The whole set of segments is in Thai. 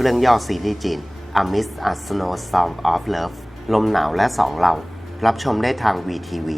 เรื่องย่อซีรีส์จีน A Miss a Snowstorm of Love ลมหนาวและสองเรา รับชมได้ทาง VTV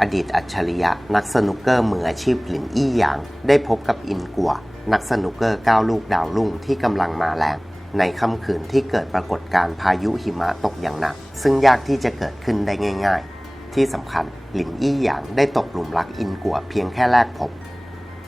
อดีตอัจฉริยะนักสนุกเกอร์มืออาชีพหลินอี้หยาง ได้พบกับอินกัว นักสนุกเกอร์ก้าวลูกดาวรุ่งที่กำลังมาแรงในค่ำคืนที่เกิดปรากฏการ์พายุหิมะตกอย่างหนัก ซึ่งยากที่จะเกิดขึ้นได้ง่าย ๆ ที่สำคัญหลินอี้หยางได้ตกหลุมรักอินกัวเพียงแค่แรกพบ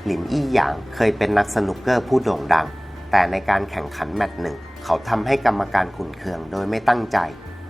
หลินอี้หยางเคยเป็นนักสนุกเกอร์ผู้โด่งดัง แต่ในการแข่งขันแมตช์หนึ่ง เขาทำให้กรรมการขุนเคืองโดยไม่ตั้งใจ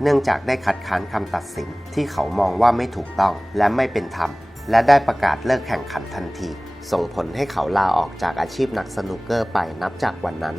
เนื่องจากได้คัดค้านคำตัดสินที่เขามองว่าไม่ถูกต้องและไม่เป็นธรรม และได้ประกาศเลิกแข่งขันทันที ส่งผลให้เขาลาออกจากอาชีพนักสนุกเกอร์ไปนับจากวันนั้น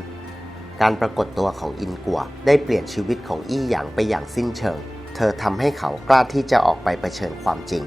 การปรากฏตัวของอินกัว ได้เปลี่ยนชีวิตของอี้หยางไปอย่างสิ้นเชิง เธอทำให้เขากล้าที่จะออกไปเผชิญความจริง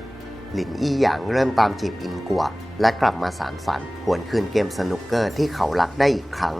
หลินอี้หยางเริ่มตามจีบอินกัว และกลับมาสารฝัน หวนคืนเกมสนุกเกอร์ที่เขารักได้อีกครั้ง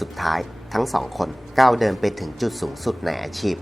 สุดท้ายทั้งสองคนก้าวเดินไปถึงจุดสูงสุดในอาชีพ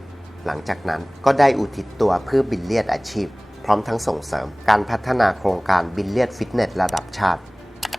หลังจากนั้นก็ได้อุทิศตัวเพื่อบิลเลียดอาชีพ พร้อมทั้งส่งเสริมการพัฒนาโครงการบิลเลียดฟิตเนสระดับชาติ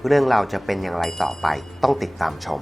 เรื่องราวจะเป็นอย่างไรต่อไปต้องติดตามชม